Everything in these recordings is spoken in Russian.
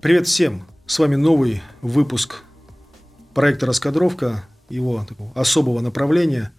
Привет всем! С вами новый выпуск проекта «Раскадровка», его такого особого направления,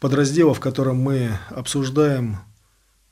подраздела, в котором мы обсуждаем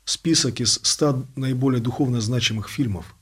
список из 100 наиболее духовно значимых фильмов.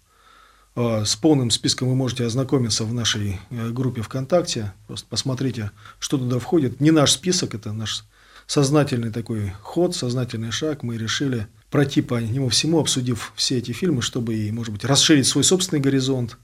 А, с полным списком вы можете ознакомиться в нашей э, группе ВКонтакте. Просто посмотрите, что туда входит. Не наш список, это наш сознательный такой ход, сознательный шаг. Мы решили пройти по нему всему, обсудив все эти фильмы, чтобы, может быть, расширить свой собственный горизонт,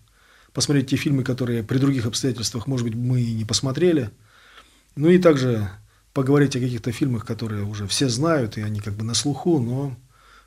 посмотреть те фильмы, которые при других обстоятельствах, может быть, мы и не посмотрели. Ну и также поговорить о каких-то фильмах, которые уже все знают, и они как бы на слуху, но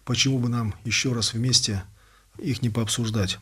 почему бы нам еще раз вместе их не пообсуждать.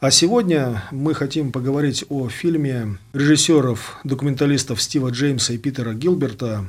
А сегодня мы хотим поговорить о фильме режиссеров, документалистов Стива Джеймса и Питера Гилберта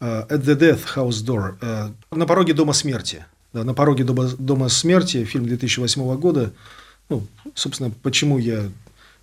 э, «At the Death House Door» э, «На пороге дома смерти». Да, «На пороге дома, дома смерти» фильм 2008 года – ну, собственно, почему я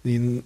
и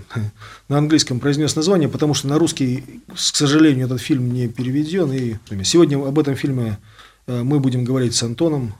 на английском произнес название, потому что на русский, к сожалению, этот фильм не переведен. И сегодня об этом фильме э, мы будем говорить с Антоном.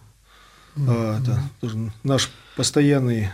Mm-hmm. Это наш постоянный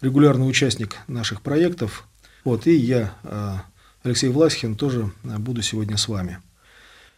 регулярный участник наших проектов. Вот, и я, э, Алексей Власхин, тоже буду сегодня с вами.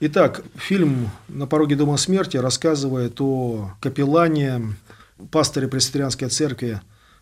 Итак, фильм «На пороге дома смерти» рассказывает о капеллане, пасторе пресвитерианской церкви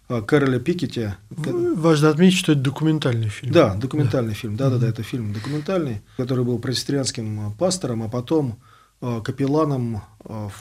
Кэроля Пикетти. Важно отметить, что это документальный фильм. Да, документальный да. фильм. Да, да, да, это фильм документальный, который был пресвитерианским а, пастором, а потом а, капелланом в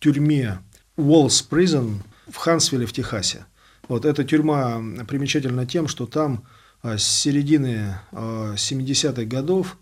тюрьме Уоллс Prison в Хансвилле в Техасе. Вот эта тюрьма примечательна тем, что там с середины 70-х годов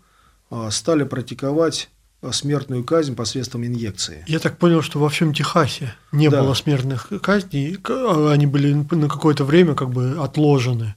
стали практиковать смертную казнь посредством инъекции. Я так понял, что во всем Техасе не да. было смертных казней, а они были на какое-то время как бы отложены.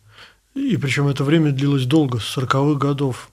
И причем это время длилось долго, с 40-х годов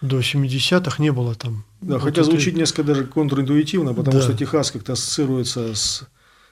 до 70-х не было там. Да, вот хотя это... звучит несколько даже контринтуитивно, потому да. что Техас как-то ассоциируется с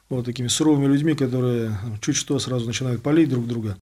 вот такими суровыми людьми, которые чуть что сразу начинают палить друг друга.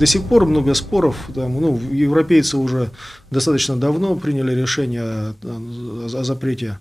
До сих пор много споров. Там, ну, европейцы уже достаточно давно приняли решение о, запрете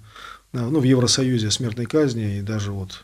ну, в Евросоюзе смертной казни, и даже вот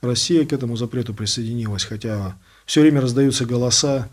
Россия к этому запрету присоединилась, хотя все время раздаются голоса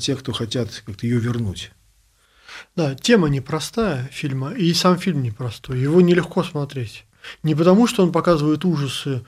тех, кто хотят как-то ее вернуть. Да, тема непростая фильма, и сам фильм непростой. Его нелегко смотреть. Не потому, что он показывает ужасы, э,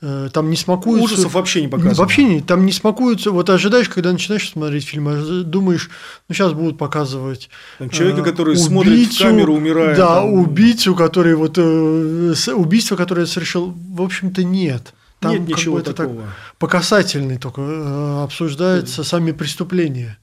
там не смакуется... Ужасов вообще не показывают. Вообще не, там не смакуется... Вот ожидаешь, когда начинаешь смотреть фильм, а думаешь, ну сейчас будут показывать... Там человека, который убийцу, смотрит в камеру, умирает. Да, там... убийцу, который вот... Э, убийство, которое совершил, в общем-то, нет. Там нет ничего такого. Так, по касательной только э, обсуждаются да. сами преступления.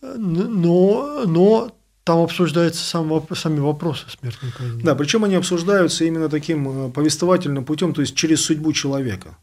Но, но там обсуждаются сам, сами вопросы смертной казни. Да, причем они обсуждаются именно таким э, повествовательным путем, то есть через судьбу человека.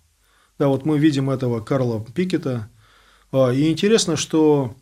Да, вот мы видим этого Карла Пикета. А, и интересно, что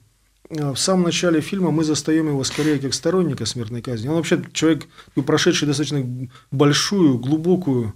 э, в самом начале фильма мы застаем его скорее как сторонника смертной казни. Он вообще человек, прошедший достаточно большую, глубокую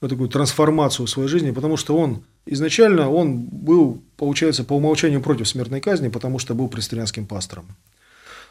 вот такую трансформацию в своей жизни, потому что он изначально он был, получается, по умолчанию против смертной казни, потому что был пресвитерианским пастором.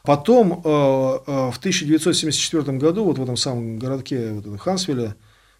Потом э, э, в 1974 году, вот в этом самом городке вот Хансвилле,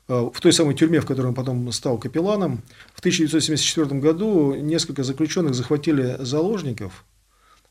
э, в той самой тюрьме, в которой он потом стал капелланом, в 1974 году несколько заключенных захватили заложников,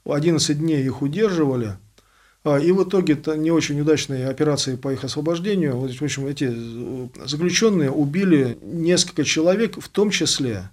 11 дней их удерживали, и в итоге это не очень удачные операции по их освобождению. В общем, эти заключенные убили несколько человек, в том числе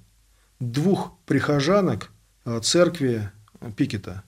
двух прихожанок церкви Пикета.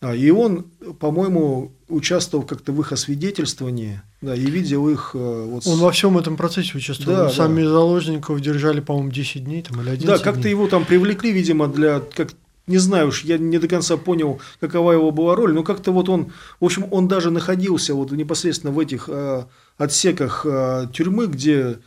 А, и он, по-моему, участвовал как-то в их освидетельствовании, да, и видел их... Э, вот... Он во всем этом процессе участвовал. Да, Сами да. заложников держали, по-моему, 10 дней там, или 11 Да, как-то его там привлекли, видимо, для, как не знаю уж, я не до конца понял, какова его была роль, но как-то вот он, в общем, он даже находился вот непосредственно в этих э, отсеках э, тюрьмы, где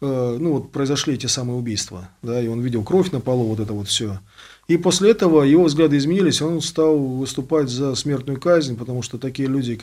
э, ну, вот произошли эти самые убийства, да, и он видел кровь на полу, вот это вот все. И после этого его взгляды изменились, он стал выступать за смертную казнь, потому что такие люди,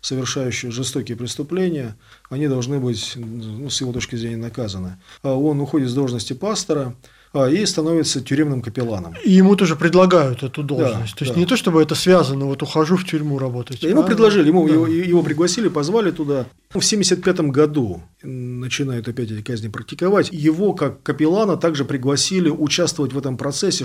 совершающие жестокие преступления, они должны быть, ну, с его точки зрения, наказаны. А он уходит с должности пастора, и становится тюремным капелланом. И ему тоже предлагают эту должность. Да, то есть да. не то, чтобы это связано, вот ухожу в тюрьму работать. Ему а, предложили, ему, да. его, его пригласили, позвали туда. В 1975 году начинают опять эти казни практиковать. Его, как капеллана, также пригласили участвовать в этом процессе,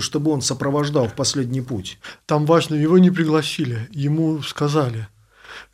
чтобы он сопровождал в последний путь. Там важно, его не пригласили, ему сказали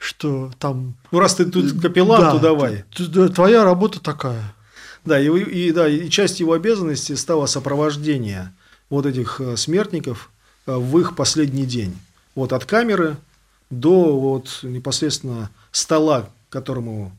что там... Ну, раз ты тут капеллан, да, то давай. Твоя работа такая. Да, и, и, да, и часть его обязанностей стало сопровождение вот этих э, смертников э, в их последний день. Вот от камеры до вот непосредственно стола, к которому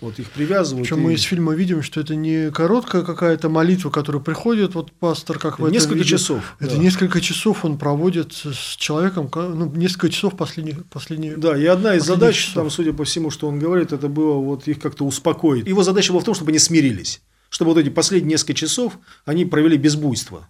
вот их привязывают. Причем и... мы из фильма видим, что это не короткая какая-то молитва, которая приходит, вот пастор, как в Несколько этом часов. Это да. несколько часов он проводит с человеком, ну, несколько часов последних. последних да, и одна из задач, часов. там, судя по всему, что он говорит, это было вот их как-то успокоить. Его задача была в том, чтобы они смирились. Чтобы вот эти последние несколько часов они провели без буйства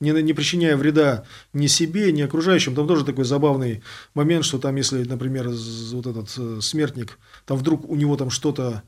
не, не причиняя вреда ни себе, ни окружающим. Там тоже такой забавный момент, что там, если, например, вот этот э, смертник, там вдруг у него там что-то,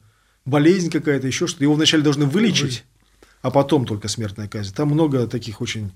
болезнь какая-то, еще что-то, его вначале должны вылечить, а потом только смертная казнь. Там много таких очень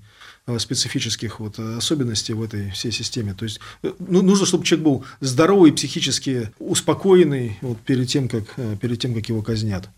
э, специфических вот особенностей в этой всей системе. То есть э, ну, нужно, чтобы человек был здоровый, психически успокоенный вот, перед, тем, как, перед тем, как его казнят.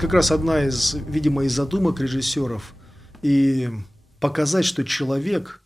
Как раз одна из, видимо, из задумок режиссеров. И показать, что человек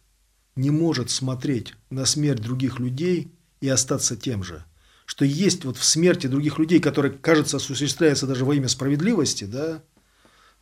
не может смотреть на смерть других людей и остаться тем же. Что есть вот в смерти других людей, которая, кажется, осуществляется даже во имя справедливости, да,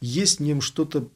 есть в нем что-то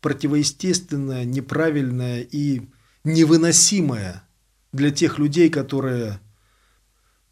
противоестественное, неправильное и невыносимое для тех людей, которые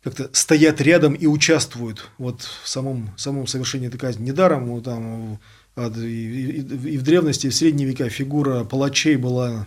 как-то стоят рядом и участвуют вот в самом, самом совершении этой казни. Недаром ну, там, и, и, и в древности, и в средние века фигура палачей была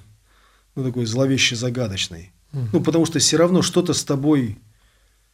ну, такой зловеще загадочной. Угу. Ну, потому что все равно что-то с тобой,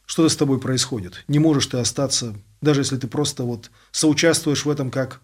что-то с тобой происходит. Не можешь ты остаться, даже если ты просто вот соучаствуешь в этом как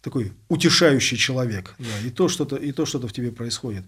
такой утешающий человек. Да, и то что-то и то что-то в тебе происходит.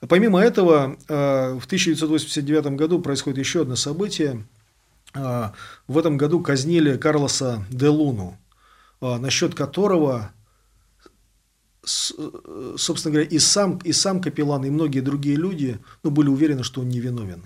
Помимо этого, э, в 1989 году происходит еще одно событие. А, в этом году казнили Карлоса де Луну, а, насчет которого, собственно говоря, и сам, и сам Капеллан, и многие другие люди ну, были уверены, что он невиновен.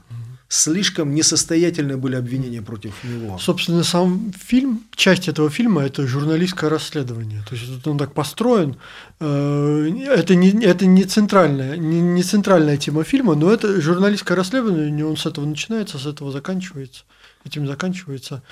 Слишком несостоятельные были обвинения против него. Собственно, сам фильм, часть этого фильма – это журналистское расследование. То есть он так построен. Э, это не, это не, центральная, не, не центральная тема фильма, но это журналистское расследование, он с этого начинается, с этого заканчивается этим заканчивается.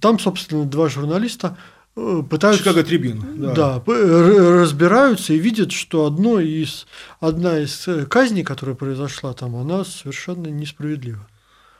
Там, собственно, два журналиста э, пытаются... Чикаго Трибюн. Да. да, разбираются и видят, что одно из, одна из э, казней, которая произошла там, она совершенно несправедлива.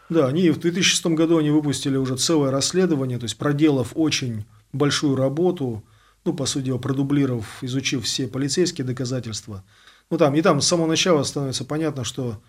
Да, они в 2006 году они выпустили уже целое расследование, то есть проделав очень большую работу, ну, по сути дела, продублировав, изучив все полицейские доказательства. Ну, там, и там с самого начала становится понятно, что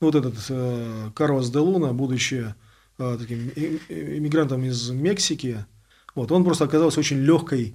ну, вот этот э, Карлос де Луна, будучи таким иммигрантом из Мексики, вот, он просто оказался очень легкой,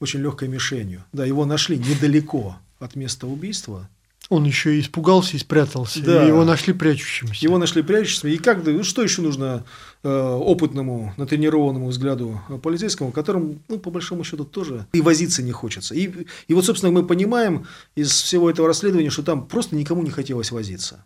очень легкой мишенью. Да, его нашли недалеко от места убийства. Он еще и испугался и спрятался. Да. И его нашли прячущимся. Его нашли прячущимся. И как, ну, что еще нужно э, опытному, натренированному взгляду полицейскому, которым, ну, по большому счету, тоже и возиться не хочется. И, и вот, собственно, мы понимаем из всего этого расследования, что там просто никому не хотелось возиться.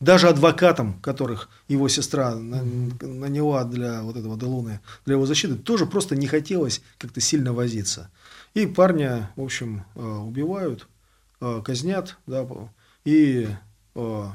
Даже адвокатам, которых его сестра наняла для вот этого Делуны, для его защиты, тоже просто не хотелось как-то сильно возиться. И парня, в общем, э, убивают, э, казнят, да, и э,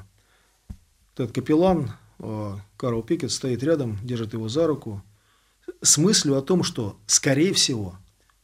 этот капеллан Карл Пикет стоит рядом, держит его за руку, с мыслью о том, что, скорее всего,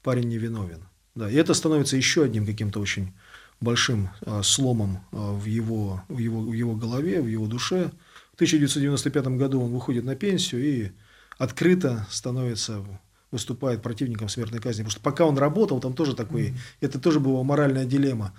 парень невиновен. Да, и это становится еще одним каким-то очень большим а, сломом а, в, его, в, его, в его голове, в его душе. В 1995 году он выходит на пенсию и открыто становится выступает противником смертной казни. Потому что пока он работал, там тоже такой, mm-hmm. это тоже была моральная дилемма.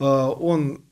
А, он,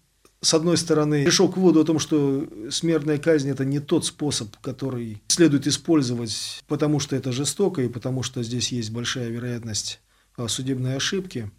с одной стороны, пришел к выводу о том, что смертная казнь – это не тот способ, который следует использовать, потому что это жестоко и потому что здесь есть большая вероятность судебной ошибки.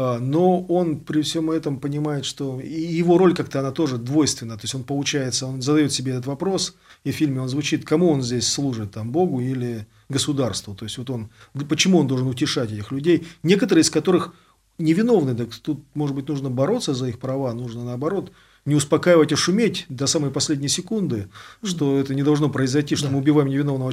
А, но он при всем этом понимает, что и его роль как-то она тоже двойственна. То есть он получается, он задает себе этот вопрос, и в фильме он звучит, кому он здесь служит, там, Богу или государству. То есть вот он, почему он должен утешать этих людей, некоторые из которых невиновны, так тут, может быть, нужно бороться за их права, нужно наоборот не успокаивать и шуметь до самой последней секунды, что это не должно произойти, что да. мы убиваем невиновного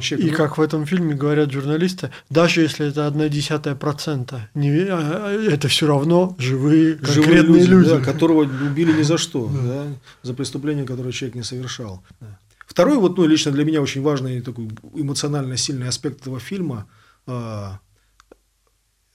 человека. И как в этом фильме говорят журналисты, даже если это одна десятая процента, а, а, это все равно живые, конкретные живые люди, люди. Да, которого убили ни за что, да. за преступление, которое человек не совершал. Да. Второй, вот, ну, лично для меня очень важный такой эмоционально сильный аспект этого фильма а,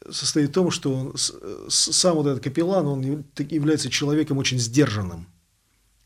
состоит в том, что он, сам вот этот капеллан, он является человеком очень сдержанным.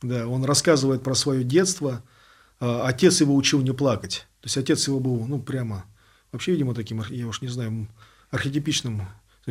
Да, он рассказывает про свое детство. А, отец его учил не плакать. То есть отец его был, ну, прямо, вообще, видимо, таким, я уж не знаю, архетипичным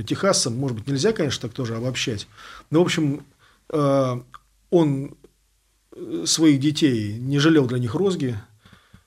техасцем. Может быть, нельзя, конечно, так тоже обобщать. Но, в общем, а, он э, своих детей не жалел для них розги,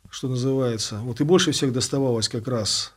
что называется. Вот и больше всех доставалось как раз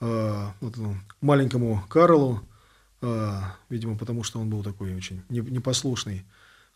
а, вот, маленькому Карлу, видимо, потому что он был такой очень непослушный.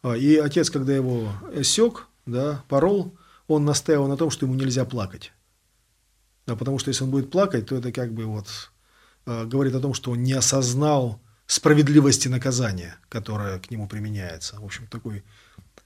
А, и отец, когда его сек, да, порол, он настаивал на том, что ему нельзя плакать. Да, потому что если он будет плакать, то это как бы вот э, говорит о том, что он не осознал справедливости наказания, которое к нему применяется. В общем, такой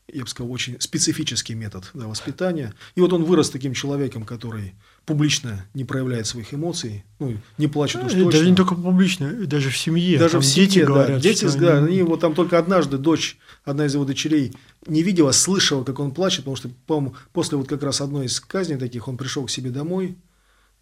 я бы сказал, очень специфический метод да, воспитания. И вот он вырос таким человеком, который публично не проявляет своих эмоций, ну, не плачет уж точно. Даже не только публично, даже в семье. Даже там в семье, дети да, говорят. Дети, что да, они... они вот там только однажды дочь, одна из его дочерей, не видела, слышала, как он плачет, потому что, по-моему, после вот как раз одной из казней таких он пришел к себе домой,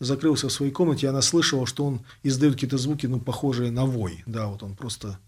закрылся в своей комнате, и она слышала, что он издает какие-то звуки, ну, похожие на вой. Да, вот он просто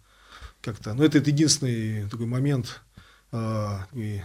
как-то... Ну, это, это единственный такой момент, и,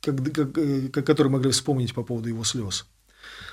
как, как, который могли вспомнить по поводу его слез.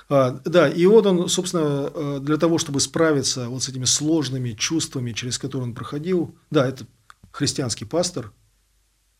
А, да, и вот он, собственно, э, для того, чтобы справиться вот с этими сложными чувствами, через которые он проходил, да, это христианский пастор,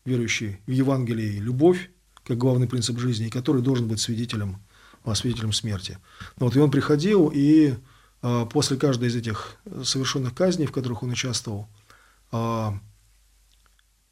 верующий в Евангелие и любовь, как главный принцип жизни, и который должен быть свидетелем, а, свидетелем смерти. Вот, и он приходил, и а, после каждой из этих совершенных казней, в которых он участвовал,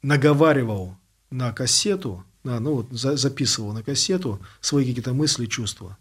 наговаривал на кассету, на, ну вот за, записывал на кассету свои какие-то мысли, чувства.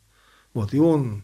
Вот, и он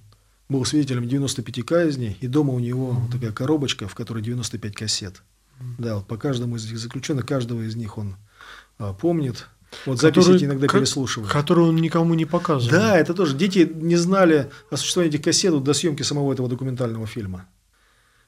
был свидетелем 95 казней, и дома у него mm-hmm. вот такая коробочка, в которой 95 кассет. Mm-hmm. Да, вот по каждому из этих заключенных, каждого из них он а, помнит. Вот записи который, иногда переслушивают. Которую он никому не показывал. Да, это тоже. Дети не знали о существовании этих кассет до съемки самого этого документального фильма.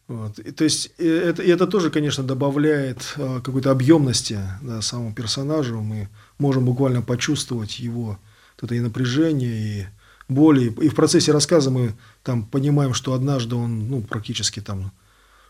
Вот. И, то есть это, и это тоже, конечно, добавляет а, какой-то объемности да, самому персонажу. Мы можем буквально почувствовать его вот это и напряжение, и боли. И в процессе рассказа мы там понимаем, что однажды он ну, практически там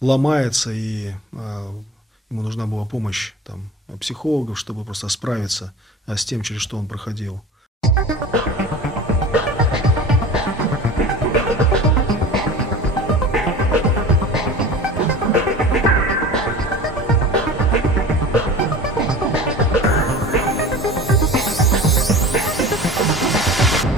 ломается, и а, ему нужна была помощь там, психологов, чтобы просто справиться а, с тем, через что он проходил.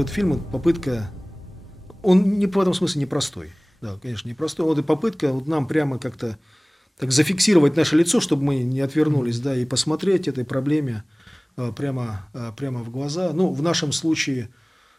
Вот фильм попытка, он не в этом смысле непростой. Да, конечно, непростой. Вот и попытка вот нам прямо как-то так зафиксировать наше лицо, чтобы мы не отвернулись, да, и посмотреть этой проблеме а, прямо, а, прямо в глаза. Ну, в нашем случае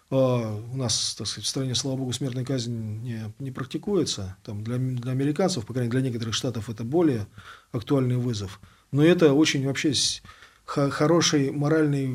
а, у нас, так сказать, в стране, слава богу, смертная казнь не, не практикуется. Там для, для американцев, по крайней мере, для некоторых штатов это более актуальный вызов. Но это очень вообще хороший моральный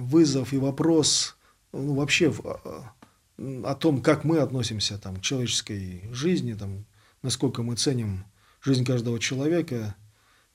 вызов и вопрос ну, вообще а, о том, как мы относимся там, к человеческой жизни, там, насколько мы ценим жизнь каждого человека,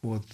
вот.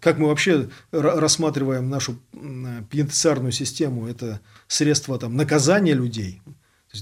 Как мы вообще рассматриваем нашу пенитенциарную систему? Это средство там, наказания людей?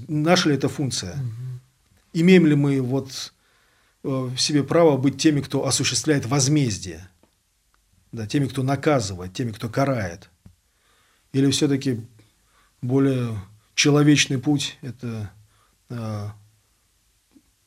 Наша ли это функция? Угу. Имеем ли мы вот в себе право быть теми, кто осуществляет возмездие, да, теми, кто наказывает, теми, кто карает? Или все-таки более человечный путь – это а,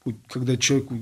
путь, когда человеку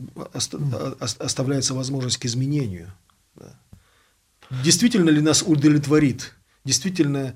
оставляется возможность к изменению? Да. Действительно ли нас удовлетворит? Действительно,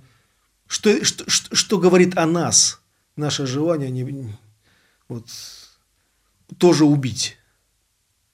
что, что, что, что говорит о нас? Наше желание не, вот, тоже убить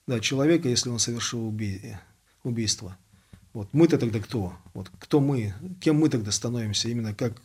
да, человека, если он совершил уби... убийство. Вот мы-то тогда кто? Вот кто мы? Кем мы тогда становимся именно как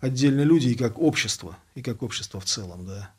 отдельные люди и как общество, и как общество в целом, да.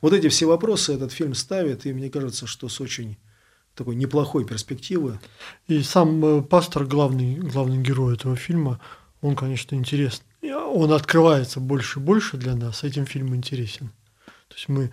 Вот эти все вопросы этот фильм ставит, и мне кажется, что с очень такой неплохой перспективы. И сам э, пастор, главный, главный герой этого фильма, он, конечно, интересный. Он открывается больше и больше для нас, этим фильм интересен. То есть мы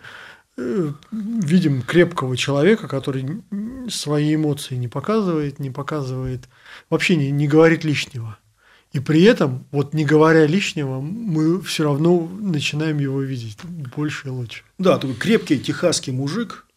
Э, видим крепкого человека, который свои эмоции не показывает, не показывает, вообще не, не говорит лишнего. И при этом, вот не говоря лишнего, мы все равно начинаем его видеть больше и лучше. Да, такой крепкий техасский мужик,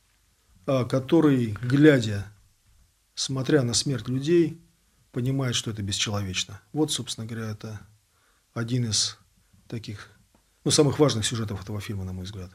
а, который, глядя, смотря на смерть людей, понимает, что это бесчеловечно. Вот, собственно говоря, это один из таких, ну, самых важных сюжетов этого фильма, на мой взгляд.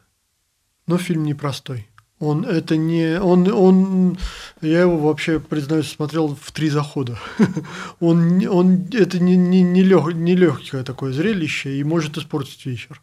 Но фильм непростой. Он это не. Он, он, я его вообще, признаюсь, смотрел в три захода. он, он, это не, не, не, лег, не легкое такое зрелище и может испортить вечер.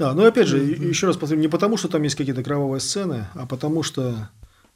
Да, но опять же, еще раз повторю, не потому, что там есть какие-то кровавые сцены, а потому что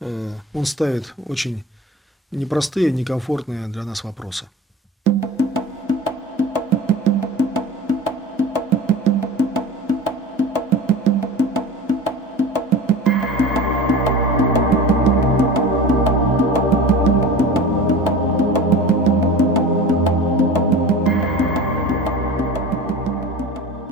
э, он ставит очень непростые, некомфортные для нас вопросы.